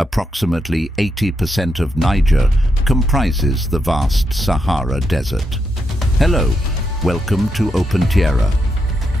Approximately 80% of Niger comprises the vast Sahara Desert. Hello, welcome to Opentiera.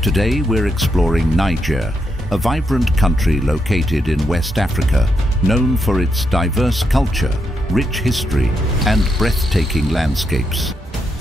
Today we're exploring Niger, a vibrant country located in West Africa, known for its diverse culture, rich history and breathtaking landscapes.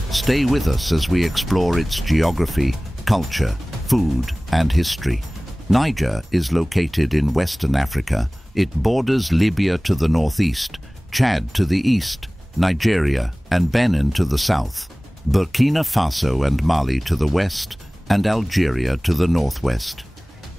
Stay with us as we explore its geography, culture, food and history. Niger is located in Western Africa it borders Libya to the northeast, Chad to the east, Nigeria and Benin to the south, Burkina Faso and Mali to the west, and Algeria to the northwest.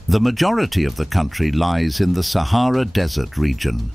The majority of the country lies in the Sahara Desert region.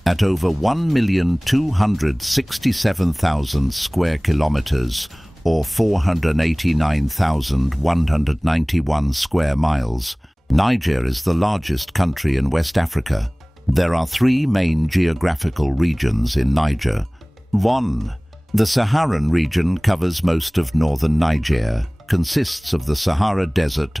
At over 1,267,000 square kilometers, or 489,191 square miles, Niger is the largest country in West Africa. There are three main geographical regions in Niger. 1. The Saharan region covers most of northern Niger, consists of the Sahara Desert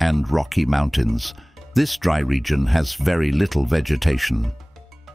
and Rocky Mountains. This dry region has very little vegetation.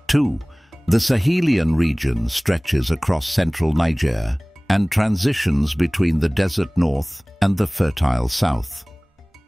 2. The Sahelian region stretches across central Niger and transitions between the desert north and the fertile south.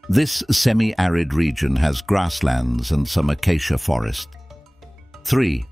This semi-arid region has grasslands and some acacia forest. 3.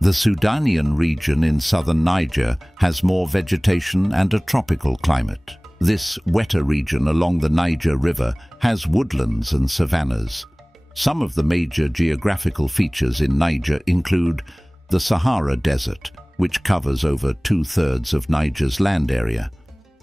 The Sudanian region in southern Niger has more vegetation and a tropical climate. This wetter region along the Niger River has woodlands and savannas. Some of the major geographical features in Niger include the Sahara Desert, which covers over two-thirds of Niger's land area,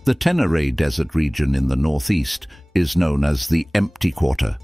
the Tenere Desert region in the northeast is known as the Empty Quarter.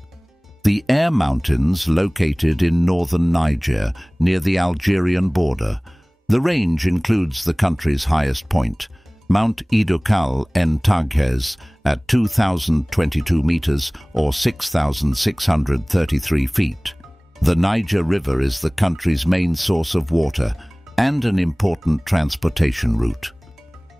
The Air Mountains, located in northern Niger, near the Algerian border. The range includes the country's highest point, Mount Idokal en Taghez, at 2,022 meters or 6,633 feet. The Niger River is the country's main source of water and an important transportation route.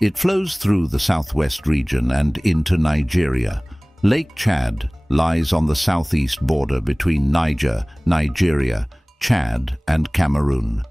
It flows through the southwest region and into Nigeria. Lake Chad lies on the southeast border between Niger, Nigeria, Chad and Cameroon.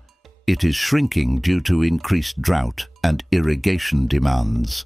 It is shrinking due to increased drought and irrigation demands.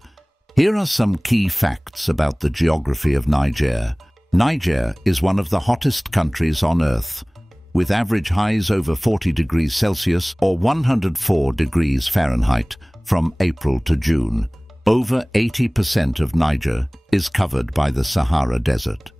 Here are some key facts about the geography of Niger. Niger is one of the hottest countries on Earth, with average highs over 40 degrees Celsius or 104 degrees Fahrenheit from April to June. Over 80% of Niger is covered by the Sahara Desert.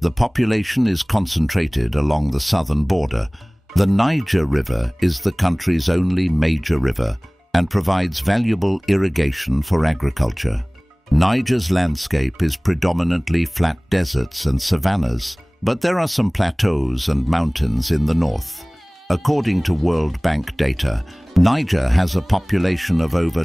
The population is concentrated along the southern border. The Niger River is the country's only major river and provides valuable irrigation for agriculture. Niger's landscape is predominantly flat deserts and savannas, but there are some plateaus and mountains in the north. According to World Bank data, Niger has a population of over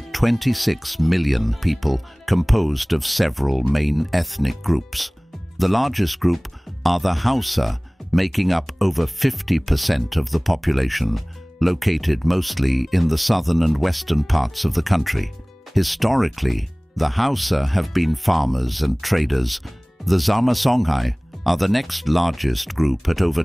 26 million people composed of several main ethnic groups. The largest group are the Hausa, making up over 50% of the population, located mostly in the southern and western parts of the country. Historically, the Hausa have been farmers and traders. The Zarma Songhai are the next largest group at over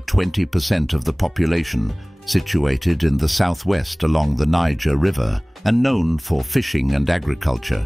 20% of the population, situated in the southwest along the Niger River and known for fishing and agriculture.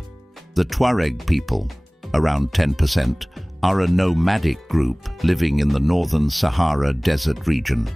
The Tuareg people, around 10%, are a nomadic group living in the northern Sahara Desert region.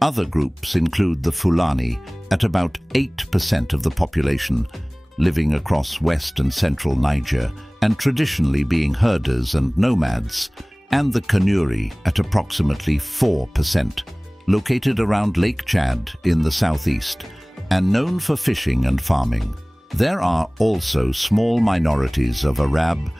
Other groups include the Fulani, at about 8% of the population, living across west and central Niger and traditionally being herders and nomads, and the Kanuri at approximately 4% located around Lake Chad in the southeast and known for fishing and farming. There are also small minorities of Arab,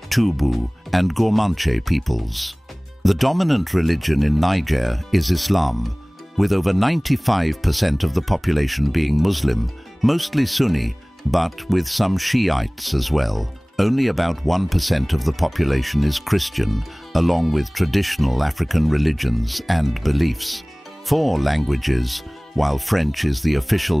Tubu and Gourmanche peoples. The dominant religion in Niger is Islam, with over 95% of the population being Muslim, mostly Sunni, but with some Shiites as well. Only about 1% of the population is Christian, along with traditional African religions and beliefs four languages, while French is the official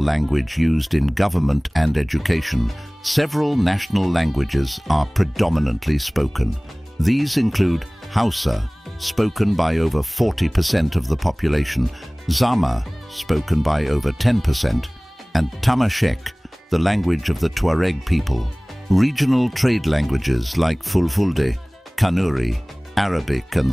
language used in government and education, several national languages are predominantly spoken. These include Hausa, spoken by over 40% of the population, Zarma, spoken by over 10%, and Tamashek, the language of the Tuareg people. Regional trade languages like Fulfulde, Kanuri, Arabic and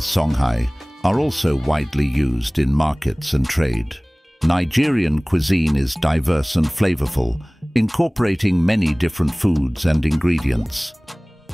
Songhai are also widely used in markets and trade. Nigerian cuisine is diverse and flavorful, incorporating many different foods and ingredients.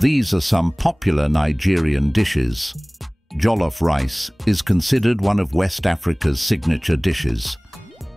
These are some popular Nigerian dishes. Jollof rice is considered one of West Africa's signature dishes.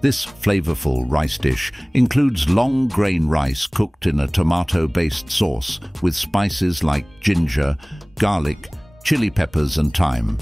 This flavorful rice dish includes long grain rice cooked in a tomato-based sauce with spices like ginger, garlic, chili peppers and thyme.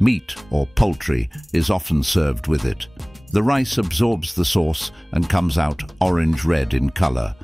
Meat or poultry is often served with it. The rice absorbs the sauce and comes out orange-red in color.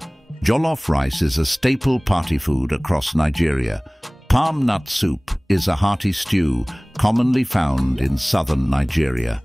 Jollof rice is a staple party food across Nigeria. Palm nut soup is a hearty stew commonly found in southern Nigeria.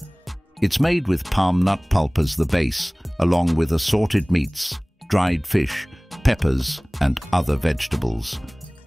It's made with palm nut pulp as the base, along with assorted meats, dried fish, peppers and other vegetables.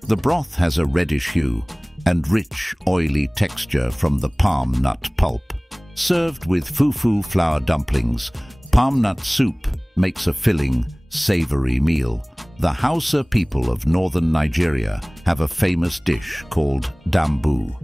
The broth has a reddish hue and rich, oily texture from the palm nut pulp. Served with fufu flour dumplings, palm nut soup makes a filling, savory meal. The Hausa people of northern Nigeria have a famous dish called dambu.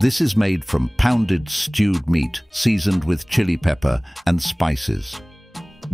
This is made from pounded stewed meat seasoned with chili pepper and spices.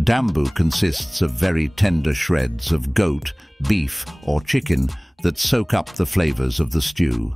Dambu consists of very tender shreds of goat, beef or chicken that soak up the flavors of the stew.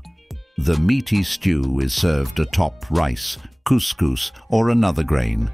The meaty stew is served atop rice, couscous or another grain.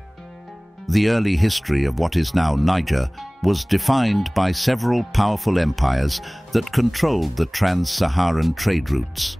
The early history of what is now Niger was defined by several powerful empires that controlled the trans-Saharan trade routes.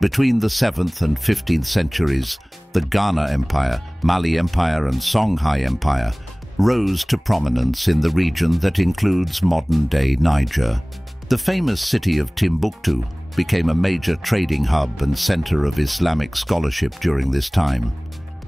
Between the 7th and 15th centuries, the Ghana Empire, Mali Empire and Songhai Empire rose to prominence in the region that includes modern-day Niger. The famous city of Timbuktu became a major trading hub and center of Islamic scholarship during this time.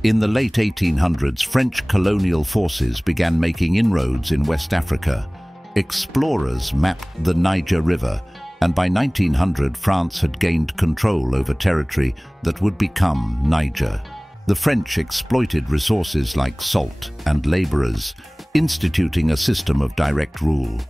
In the late 1800s, French colonial forces began making inroads in West Africa. Explorers mapped the Niger River, and by 1900 France had gained control over territory that would become Niger. The French exploited resources like salt and laborers, instituting a system of direct rule.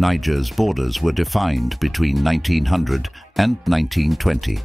Niger's borders were defined between 1900 and 1920.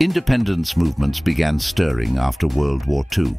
Independence movements began stirring after World War II.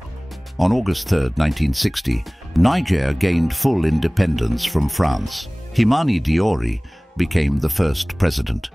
On August 3, 1960, Niger gained full independence from France. Hamani Diori became the first president.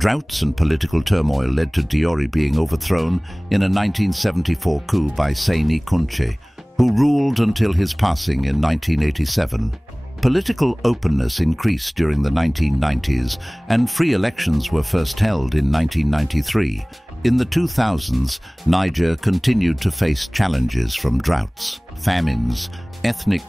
Droughts and political turmoil led to Diori being overthrown in a 1974 coup by Seyni Kounché, who ruled until his passing in 1987. Political openness increased during the 1990s and free elections were first held in 1993 in the 2000s, Niger continued to face challenges from droughts, famines, ethnic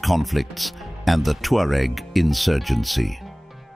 conflicts, and the Tuareg insurgency.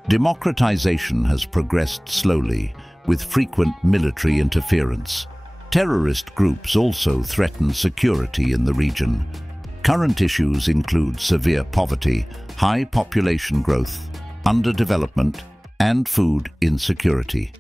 Democratization has progressed slowly, with frequent military interference. Terrorist groups also threaten security in the region. Current issues include severe poverty, high population growth, underdevelopment, and food insecurity.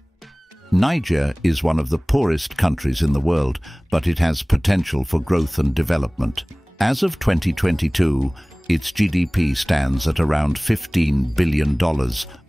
Niger is one of the poorest countries in the world, but it has potential for growth and development. As of 2022, its GDP stands at around $15 billion,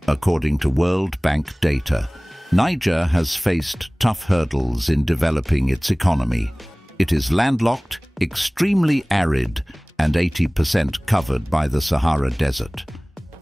according to World Bank data. Niger has faced tough hurdles in developing its economy. It is landlocked, extremely arid, and 80% covered by the Sahara Desert.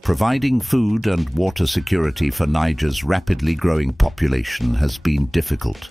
Providing food and water security for Niger's rapidly growing population has been difficult.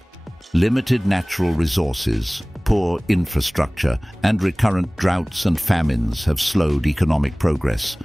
Limited natural resources, poor infrastructure and recurrent droughts and famines have slowed economic progress.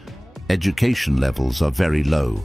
Education levels are very low.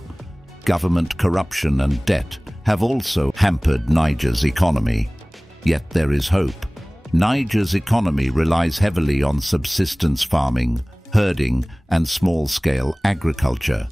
Government corruption and debt have also hampered Niger's economy. Yet there is hope. Niger's economy relies heavily on subsistence farming, herding and small-scale agriculture.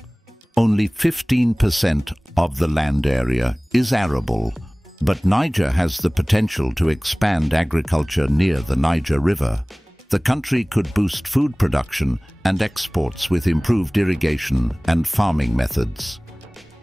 Only 15% of the land area is arable, but Niger has the potential to expand agriculture near the Niger River. The country could boost food production and exports with improved irrigation and farming methods.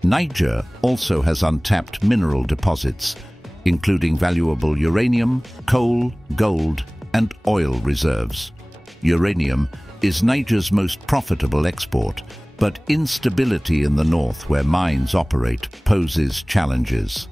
Niger also has untapped mineral deposits, including valuable uranium, coal, gold and oil reserves. uranium, is Niger's most profitable export, but instability in the north where mines operate poses challenges.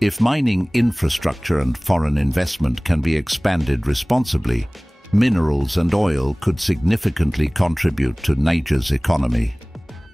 If mining infrastructure and foreign investment can be expanded responsibly, minerals and oil could significantly contribute to Niger's economy.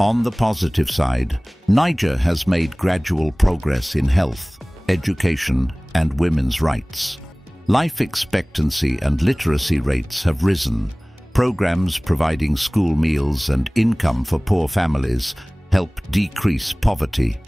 On the positive side, Niger has made gradual progress in health, education and women's rights. Life expectancy and literacy rates have risen. Programs providing school meals and income for poor families help decrease poverty.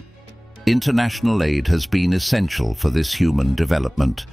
International aid has been essential for this human development.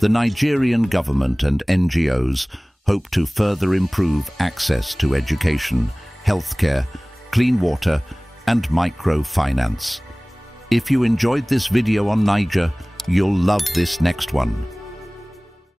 The Nigerian government and NGOs hope to further improve access to education, healthcare, clean water and microfinance. If you enjoyed this video on Niger, you'll love this next one.